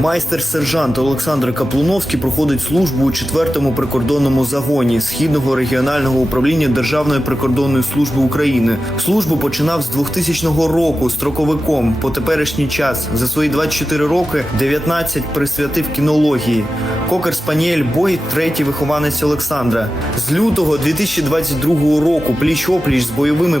Майстер-сержант Олександр Каплуновський проходить службу у 4-му прикордонному загоні Східного регіонального управління Державної прикордонної служби України. Службу починав з 2000 року строковиком по теперішній час. За свої 24 роки 19 присвятив кінології. Кокер Спаніель Бой третій вихованець Олександра. З лютого 2022 року пліч опліч з бойовими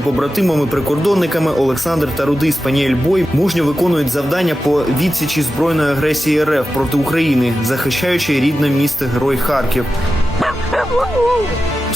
побратимами прикордонниками Олександр та Рудий Спаніель Бой мужньо виконують завдання по відсічі збройної агресії РФ проти України, захищаючи рідне місто Герой Харків.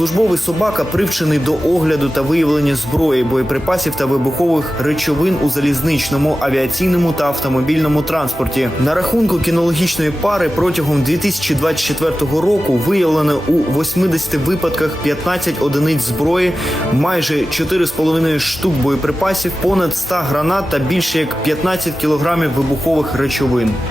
Службовий собака привчений до огляду та виявлення зброї, боєприпасів та вибухових речовин у залізничному, авіаційному та автомобільному транспорті. На рахунку кінологічної пари протягом 2024 року виявлено у 80 випадках 15 одиниць зброї, майже 4,5 штук боєприпасів, понад 100 гранат та більше як 15 кілограмів вибухових речовин.